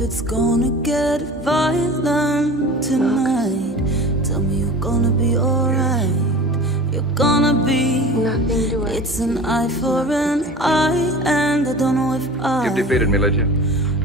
if it's gonna get violent tonight, tell me you're gonna be alright. You're gonna be. Nothing to It's an eye for an eye, and I don't know if I You've defeated me, Lygia.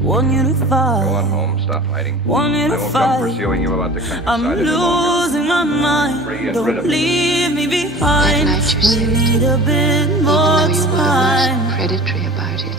want you to Go on home. Stop hiding. Want you I to won't fight. come pursuing you about the countryside I'm losing my mind. and rid of Don't leave me behind. night you We saved need a bit Even more though you were time. almost predatory about it.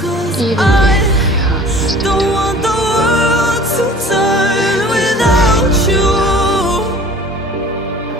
Cause Even I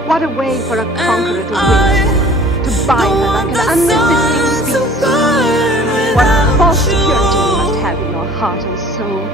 What a way for a conqueror to win, to bind her like an unresisting to beast. What false security you must have in your heart and soul,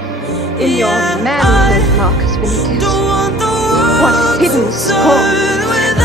in your manhood, I Marcus Vinicius. Don't want the world What hidden scorn.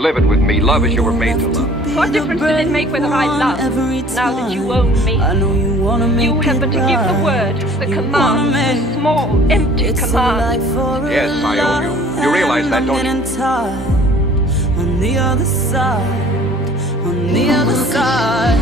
Live it with me. Love as you were made to love. What difference did it make whether I love now that you own me? I know you wanna make You have but to give the word, the You command, wanna the small, empty it's command. life for a Yes, I owe you. You realize that, and don't you? getting tired on the other side, on the oh other side.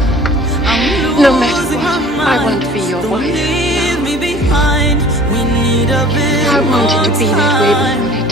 I'm No matter losing what, my I mind. want to be your Don't wife. leave me behind. We need a bit I want it to be that way time. before they take us.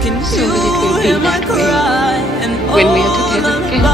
Can so you that it will be hear my that way cry and when we are together again.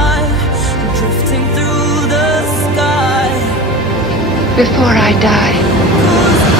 drifting through the sky? Before I die,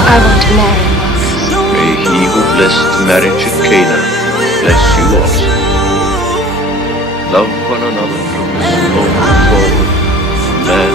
I want to marry Marcus. May he who blessed the marriage at Cana bless you also. Love one another from this moment forward. Man,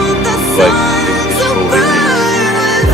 wife in his holy name.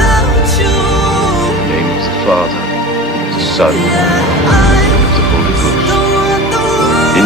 Name of the Father, the Son,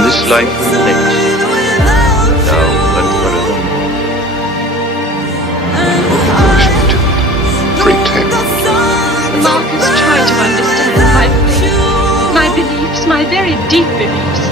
In this life and the next, now and forevermore. Push me to pretend. Marcus, try to understand my faith, my beliefs, my very deep beliefs.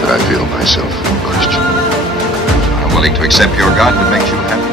But I feel myself a Christian. I'm willing to accept your God that makes you happy.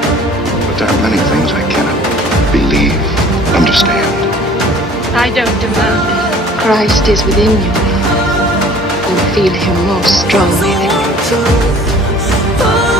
But there are many things I cannot believe, understand. I don't demand it. Christ is within you. And feel him more strongly than you.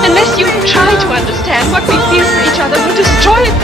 Unless you try to understand what we feel for each other will destroy it.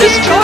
Destroy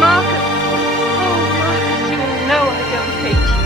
Marcus. Oh, Marcus, you know I don't hate you.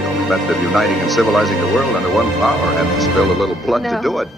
The only method of uniting and civilizing the world under one power and to spill a little blood to do it.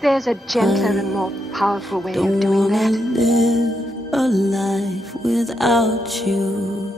There's a gentler and more powerful way of Don't doing wanna that. live a life without you.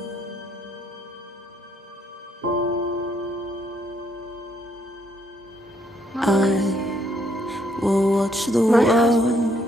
I will watch the My world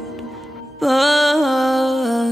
burn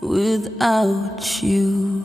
without you.